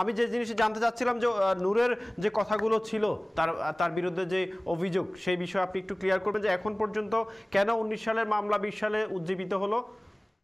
আমি যে জিনিস জানতে চাচ্ছিলাম যে নূরের যে কথাগুলো ছিল, তার তার বিরুদ্ধে যে অভিযোগ, সেই বিষয়ে আপনি একটু ক্লিয়ার করবেন যে এখন পর্যন্ত কেন উনিশ সালের মামলা বিশ সালে উজ্জীবিত হলো?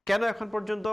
কেন এখন পর্যন্ত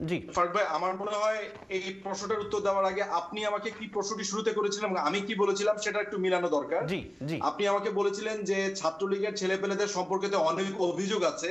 জি। ফারুক ভাই আমার মনে হয় এই প্রশ্নটার উত্তর দেওয়ার আগে আপনি আমাকে কি প্রশ্নটি শুরুতে করেছিলেন এবং আমি কি বলেছিলাম সেটা একটু মিলানো দরকার। জি জি। আপনি আমাকে বলেছিলেন যে ছাত্রলীগের ছেলেপেলেদের সম্পর্কে তো অনেক অভিযোগ আছে।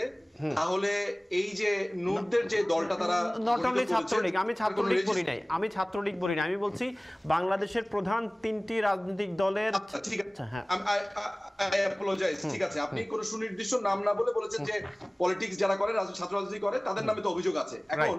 তাহলে এই যে নূরদের যে দলটা তারা নট অনলি ছাত্রলীগ আমি ছাত্রলীগ বলি নাই আমি ছাত্রলীগ বলি নাই আমি বলছি বাংলাদেশের প্রধান তিনটি রাজনৈতিক দলের আচ্ছা ঠিক আছে। আচ্ছা, হ্যাঁ। আই অ্যাপোলোজাইজ ঠিক আছে। আপনি কোনো সুনির্দিষ্ট নাম না বলে বলেছেন যে পলিটিক্স যারা করে ছাত্র রাজনীতি করে তাদের নামে তো অভিযোগ আছে। এখন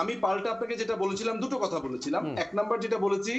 আমি পাল্টা আপনাকে যেটা বলেছিলাম দুটো কথা বলেছিলাম। এক নাম্বার যেটা বলেছি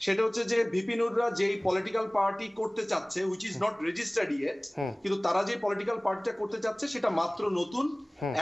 সেটা হচ্ছে যে ভিপিনুররা যেই পলিটিক্যাল পার্টি করতে চাচ্ছে which is not registered yet কিন্তু তারা যে পলিটিক্যাল পার্টিটা করতে চাচ্ছে সেটা মাত্র নতুন।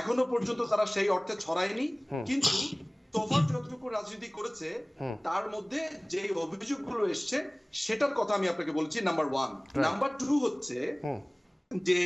এখনও পর্যন্ত তারা সেই অর্থে ছড়ায়নি। কিন্তু তোফার যতটুকু রাজনীতি করেছে তার মধ্যে যে অভিযোগগুলো এসছে সেটার কথা আমি আপনাকে বলছি নাম্বার ওয়ান নাম্বার টু হচ্ছে যে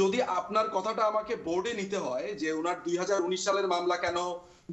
যদি আপনার কথাটা আমাকে বোর্ডে নিতে হয় যে ওনার দুই হাজার উনিশ সালের মামলা কেন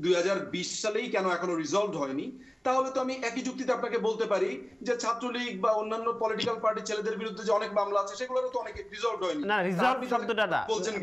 দুই হাজার বিশ সালেই কেন এখনও রিজলভ হয়নি তাহলে তো আমি একই যুক্তিতে আপনাকে বলতে পারি যে ছাত্রলীগ বা অন্যান্য পলিটিক্যাল পার্টি ছেলেদের বিরুদ্ধে যে অনেক মামলা আছে সেগুলোরও তো অনেক রিজলভ হয়নি। না রিজলভ শব্দটা না। বলছেন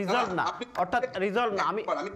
রিজলভ না অর্থাৎ রিজলভ না। আমি আমি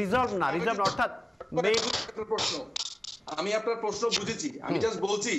রিজলভ না রিজলভ অর্থাৎ প্রশ্ন আমি আপনার প্রশ্ন বুঝেছি। আমি জাস্ট বলছি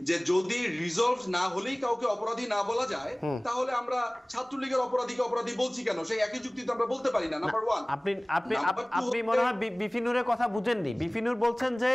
যে যদি রিজলভ না হলেই কাউকে অপরাধী না বলা যায় তাহলে আমরা ছাত্রলীগের অপরাধীকে অপরাধী বলছি কেন? সেই একই যুক্তি তো আমরা বলতে পারি না নাম্বার ওয়ান আপনি আপনি আপনি মনে হয় বিপিনুরের কথা বুঝেননি। বিপিনুর বলছেন যে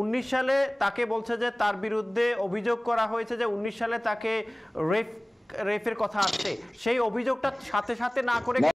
উনিশ সালে তাকে বলছে যে তার বিরুদ্ধে অভিযোগ করা হয়েছে যে উনিশ সালে তাকে রেফ রেফের কথা আসছে। সেই অভিযোগটা সাথে সাথে না করে